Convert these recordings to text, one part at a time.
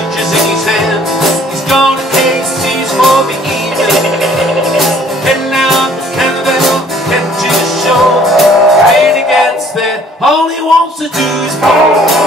pictures in his hand. He's gone to Casey's for the evening. Heading out to Canada, heading to the show. Playing against that. All he wants to do is play.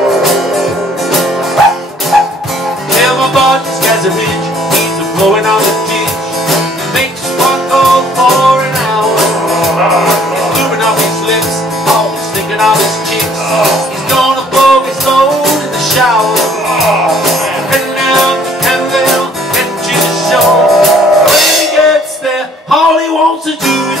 all to do is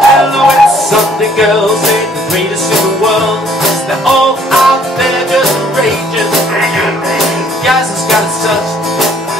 Hello, it's girls the greatest in the world. They're all out there just raging Guys, it's got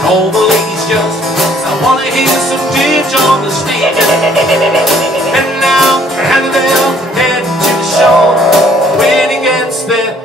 All the ladies just I wanna hear some ditch on the stage.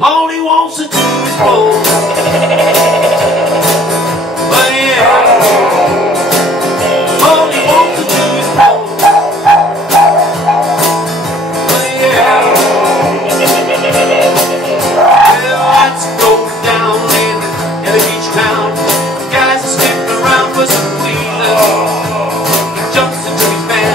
All only wants to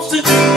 supposed to do.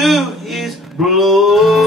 do is blow.